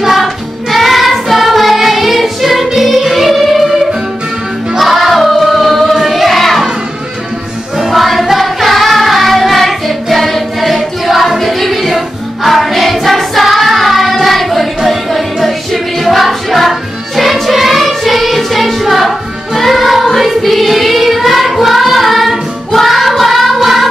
마지막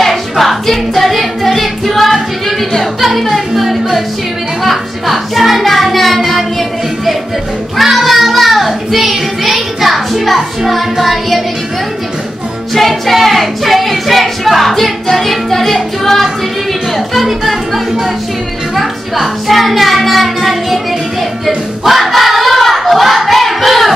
trzeźwa Dipta, rybta, rybki łapcie, nie minę Bali, bali, bali, bali, siły, nie łapcie was Szana, na, na, nie wyjdzie, to był Brawo, brawo, gdzie jest wielki tam Siła, siła, no, ale jeden nie był, nie był Czek, czek, czek, trzeźwa Dipta, rybta, rybki łapcie, nie minę Bali, bali, bali, bali, siły, nie łapcie was Szana, na, na,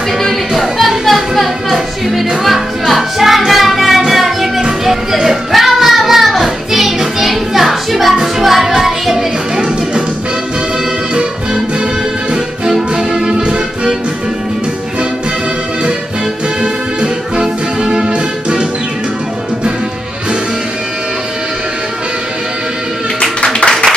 Scooby-Doo, bug, bug, bug, bug, shooby-doo, wop, wop. Sha-na-na-na, yippee-yippee-doo.